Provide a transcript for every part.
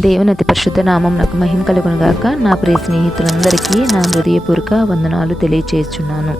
దేవుని అతి పరిశుద్ధ నామం నాకు మహిమ కలుగునుగాక నా ప్రియ స్నేహితులందరికీ నా హృదయపూర్వక వందనాలు తెలియచేస్తున్నాను.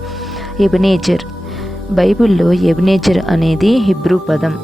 ఎబినేజర్ బైబిల్లో ఎబినేజర్ అనేది హిబ్రూ పదం.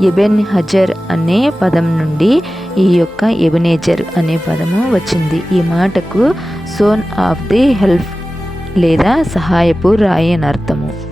ఎబెన్ హజర్ అనే పదం నుండి ఈ యొక్క ఎబినేజర్ అనే పదము వచ్చింది. ఈ మాటకు సోన్ ఆఫ్ ది హెల్ప్ లేదా సహాయపు రాయి అని అర్థము.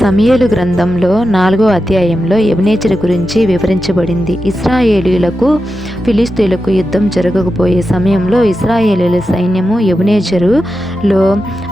సమయలు గ్రంథంలో నాలుగో అధ్యాయంలో ఎబినేచర్ గురించి వివరించబడింది. ఇస్రాయేలీలకు ఫిలిస్తీన్లకు యుద్ధం జరగకపోయే సమయంలో ఇస్రాయేలీల సైన్యము ఎబినేచరులో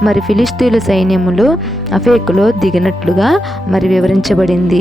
మరి ఫిలిస్తీన్ల సైన్యములు అఫేకులో దిగినట్లుగా మరి వివరించబడింది.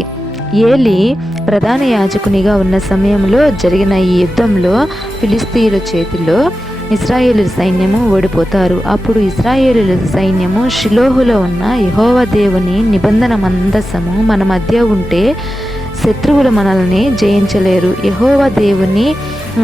ఏలి ప్రధాన యాజకునిగా ఉన్న సమయంలో జరిగిన ఈ యుద్ధంలో ఫిలిస్తీన్ల చేతిలో ఇస్రాయేలు సైన్యము ఓడిపోతారు. అప్పుడు ఇస్రాయేలు సైన్యము షిలోహులో ఉన్న యహోవ దేవుని నిబంధన మందసము మన మధ్య ఉంటే శత్రువులు మనల్ని జయించలేరు. యహోవ దేవుని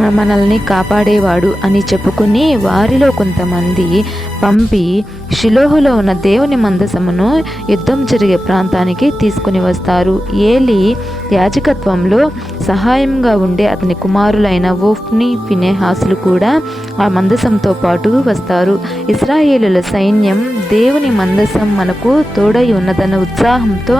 మనల్ని కాపాడేవాడు అని చెప్పుకుని వారిలో కొంతమంది పంపి షిలోహులో ఉన్న దేవుని మందసమును యుద్ధం జరిగే ప్రాంతానికి తీసుకుని వస్తారు. ఏలి యాజకత్వంలో సహాయంగా ఉండే అతని కుమారులైన ఓఫ్ని ఫినేహాసులు కూడా ఆ మందసంతో పాటు వస్తారు. ఇస్రాయేలుల సైన్యం దేవుని మందసం మనకు తోడై ఉన్నదన్న ఉత్సాహంతో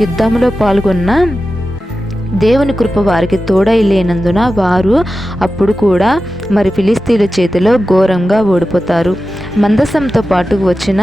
యుద్ధంలో పాల్గొన్న దేవుని కృప వారికి తోడై లేనందున వారు అప్పుడు కూడా మరి ఫిలిస్తీన్ల చేతిలో ఘోరంగా ఓడిపోతారు. మందసంతో పాటు వచ్చిన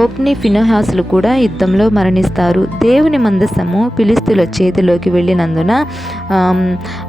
ఓప్ని ఫినహాసులు కూడా యుద్ధంలో మరణిస్తారు. దేవుని మందసము ఫిలిస్తీన్ల చేతిలోకి వెళ్ళినందున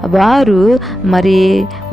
వారు మరి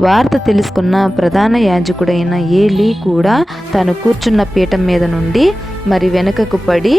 వార్త తెలుసుకున్న ప్రధాన యాజకుడైన ఏలి కూడా తను కూర్చున్న పీఠం మీద నుండి మరి వెనుకకు పడి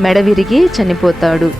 మెడ విరిగి చనిపోతాడు.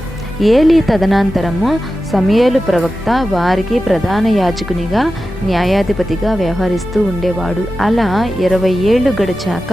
ఏలి తదనంతరము సమయలు ప్రవక్త వారికి ప్రధాన యాజకునిగా న్యాయాధిపతిగా వ్యవహరిస్తూ ఉండేవాడు. అలా ఇరవై ఏళ్ళు గడిచాక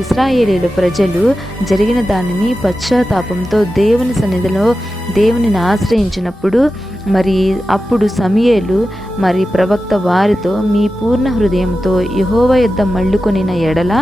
ఇస్రాయేలీలు ప్రజలు జరిగిన దానిని పశ్చాత్తాపంతో దేవుని సన్నిధిలో దేవునిని ఆశ్రయించినప్పుడు మరి అప్పుడు సమయలు మరి ప్రవక్త వారితో మీ పూర్ణ హృదయంతో యహోవ యుద్ధ మళ్ళుకొనిన ఎడల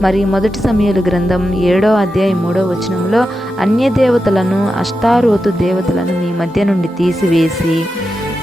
మరి మొదటి సమయలు గ్రంథం ఏడో అధ్యాయం మూడో వచనంలో అన్య దేవతలను అష్టారోతు దేవతలను మీ మధ్య నుండి తీసివేసి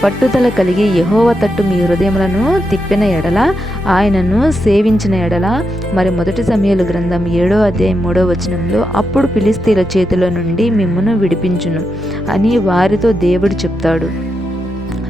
పట్టుదల కలిగి యహోవ తట్టు మీ హృదయములను తిప్పిన ఎడల ఆయనను సేవించిన ఎడల. మరి మొదటి సమయాలు గ్రంథం ఏడో అధ్యాయం మూడో వచనంలో అప్పుడు పిలిస్తీల చేతిలో నుండి మిమ్మను విడిపించును అని వారితో దేవుడు చెప్తాడు.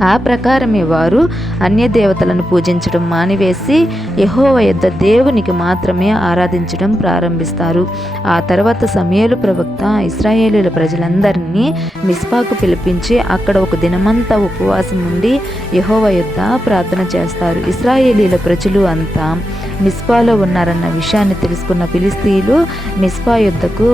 ఆ ప్రకారమే వారు అన్య దేవతలను పూజించడం మానివేసి యహోవ యొద్ద దేవునికి మాత్రమే ఆరాధించడం ప్రారంభిస్తారు. ఆ తర్వాత సమయలు ప్రవక్త ఇస్రాయేలీల ప్రజలందరినీ మిస్పాకు పిలిపించి అక్కడ ఒక దినమంతా ఉపవాసం ఉండి యహోవ యొద్ద ప్రార్థన చేస్తారు. ఇస్రాయేలీల ప్రజలు అంతా మిస్పాలో ఉన్నారన్న విషయాన్ని తెలుసుకున్న ఫిలిస్తీన్లు మిస్పా యుద్ధకు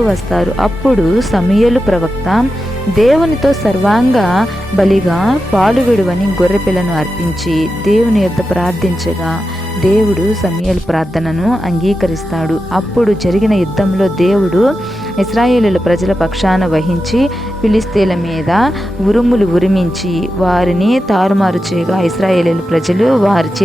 వస్తారు. అప్పుడు సమయలు ప్రవక్త దేవునితో సర్వాంగ బలిగా పాలు విడువని గొర్రెపిల్లను అర్పించి దేవుని యొద్ద ప్రార్థించగా దేవుడు సమయల్ ప్రార్థనను అంగీకరిస్తాడు. అప్పుడు జరిగిన యుద్ధంలో దేవుడు ఇస్రాయేలుల ప్రజల పక్షాన వహించి ఫిలిస్తీన్ల మీద ఉరుములు ఉరిమించి వారిని తారుమారు చేయగా ఇస్రాయేలీల ప్రజలు వారి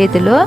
చేతిలో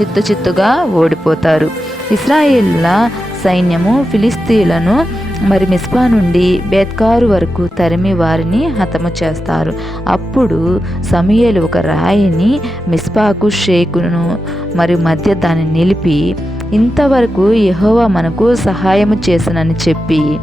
చిత్తు చిత్తుగా ఓడిపోతారు. ఇస్రాయేళ్ళ సైన్యము ఫిలిస్తీన్లను మరి మిస్పా నుండి బేత్కారు వరకు తరిమి వారిని హతము చేస్తారు. అప్పుడు సమయలు ఒక రాయిని మిస్పాకు షేకును మరి మధ్య దాన్ని నిలిపి ఇంతవరకు యహోవా మనకు సహాయము చేసనని చెప్పి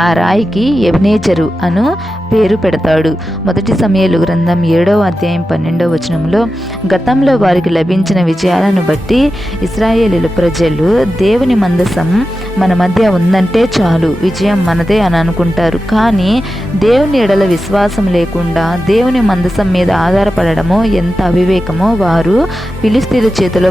ఆ రాయికి ఎబ్నేజరు అను పేరు పెడతాడు. మొదటి సమయాలు గ్రంథం ఏడవ అధ్యాయం పన్నెండవ వచనంలో గతంలో వారికి లభించిన విజయాలను బట్టి ఇస్రాయేలీల ప్రజలు దేవుని మందసం మన మధ్య ఉందంటే చాలు. విజయం మనదే అని అనుకుంటారు. కానీ దేవుని ఎడల విశ్వాసం లేకుండా దేవుని మందసం మీద ఆధారపడడమో ఎంత అవివేకమో వారు ఫిలిస్తీన్ల చేతిలో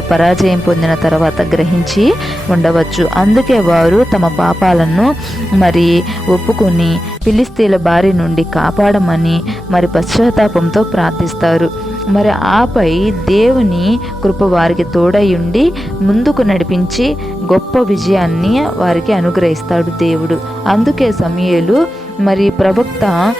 పరాజయం పొందిన తర్వాత గ్రహించి ఉండవచ్చు. అందుకే వారు తమ పాపాలను మరి ఒప్పుకొని ఫిలిస్తీన్ల బారి నుండి కాపాడమని మరి పశ్చాత్తాపంతో ప్రార్థిస్తారు. మరి ఆపై దేవుని కృప వారికి తోడై ఉండి ముందుకు నడిపించి గొప్ప విజయాన్ని వారికి అనుగ్రహిస్తాడు దేవుడు. అందుకే సమయలు మరి ప్రవక్త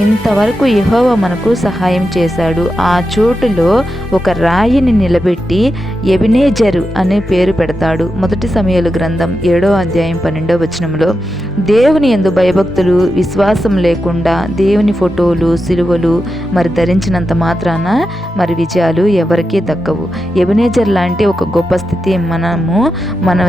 ఇంతవరకు యహోవ మనకు సహాయం చేశాడు. ఆ చోటులో ఒక రాయిని నిలబెట్టి ఎబినేజరు అనే పేరు పెడతాడు. మొదటి సమయాలు గ్రంథం ఏడో అధ్యాయం పన్నెండో వచనంలో దేవుని ఎందు భయభక్తులు విశ్వాసం లేకుండా దేవుని ఫోటోలు సిలువలు మరి ధరించినంత మాత్రాన మరి విజయాలు ఎవరికీ దక్కవు. ఎబినేజర్ లాంటి ఒక గొప్ప స్థితి మనము మన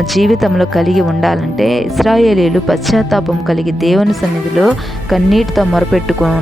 జీవితంలో కలిగి ఉండాలంటే ఇస్రాయేలీలు పశ్చాత్తాపం కలిగి దేవుని సన్నిధిలో కన్నీటితో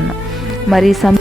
ఉన్నా. మరి సం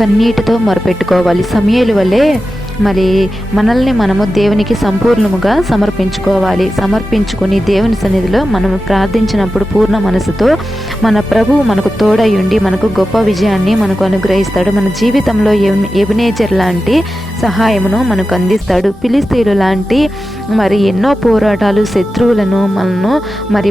కన్నీటితో మొరపెట్టుకోవాలి. సమయాల వల్లే మరి మనల్ని మనము దేవునికి సంపూర్ణముగా సమర్పించుకోవాలి. సమర్పించుకుని దేవుని సన్నిధిలో మనము ప్రార్థించినప్పుడు పూర్ణ మనసుతో మన ప్రభువు మనకు తోడై ఉండి మనకు గొప్ప విజయాన్ని మనకు అనుగ్రహిస్తాడు. మన జీవితంలో ఎబ్- ఎబినేజర్ లాంటి సహాయమును మనకు అందిస్తాడు. పిలిస్తీలు లాంటి మరి ఎన్నో పోరాటాలు శత్రువులను మనను మరి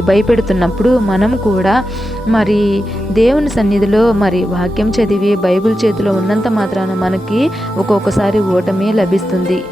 భయపెడుతున్నప్పుడు మనం కూడా మరి దేవుని సన్నిధిలో మరి వాక్యం చదివి బైబిల్ చేతిలో ఉన్నంత మాత్రాన మనకి ఒక్కొక్కసారి ఓటమి లభిస్తుంది.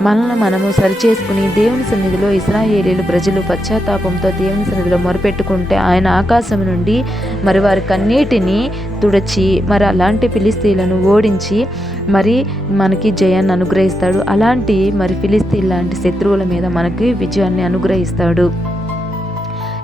మనల్ని మనము సరిచేసుకుని దేవుని సన్నిధిలో ఇస్రాయేలీలు ప్రజలు పశ్చాత్తాపంతో దేవుని సన్నిధిలో మొరపెట్టుకుంటే ఆయన ఆకాశం నుండి మరి వారి కన్నీటిని తుడచి మరి అలాంటి ఫిలిస్తీన్లను ఓడించి మరి మనకి జయాన్ని అనుగ్రహిస్తాడు. అలాంటి మరి ఫిలిస్తీన్ లాంటి శత్రువుల మీద మనకి విజయాన్ని అనుగ్రహిస్తాడు.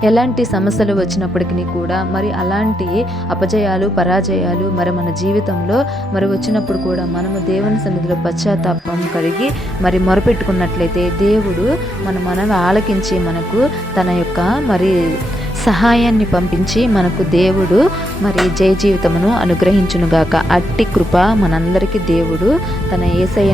ఎలాంటి సమస్యలు వచ్చినప్పటికీ కూడా మరి అలాంటి అపజయాలు పరాజయాలు మరి మన జీవితంలో మరి వచ్చినప్పుడు కూడా మనము దేవుని సన్నిధిలో పశ్చాత్తాపం కలిగి మరి మొరపెట్టుకున్నట్లయితే దేవుడు మన మనవి ఆలకించి మనకు తన యొక్క మరి సహాయాన్ని పంపించి మనకు దేవుడు మరి జయ జీవితమును అనుగ్రహించునుగాక. అట్టి కృప మనందరికీ దేవుడు తన ఏసయ్య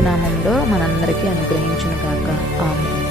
నామంలో మనందరికీ అనుగ్రహించునుగాక. ఆమె